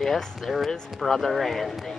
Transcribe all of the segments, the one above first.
Yes, there is Brother Andy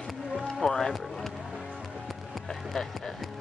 for everyone.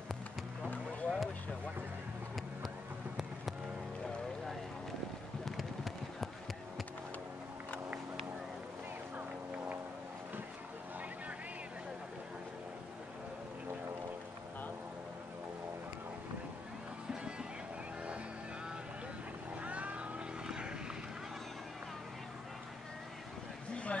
Stop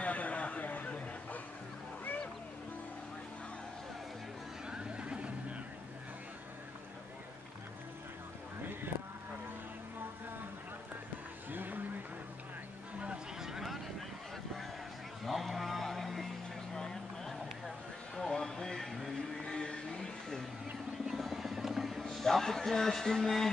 for just a minute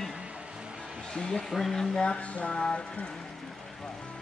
see a friend outside.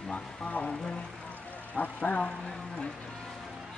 My calling, I found.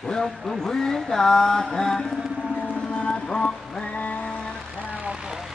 Well, the wind down, and I drunk man, a cowboy,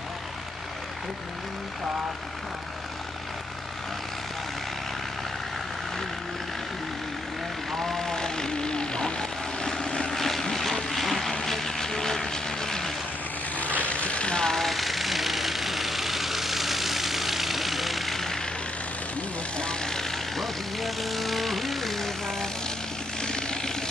me by the tongue.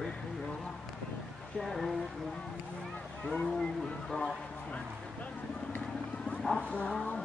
Past home.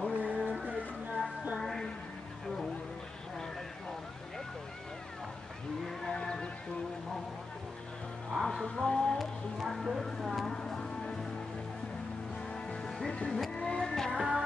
Here now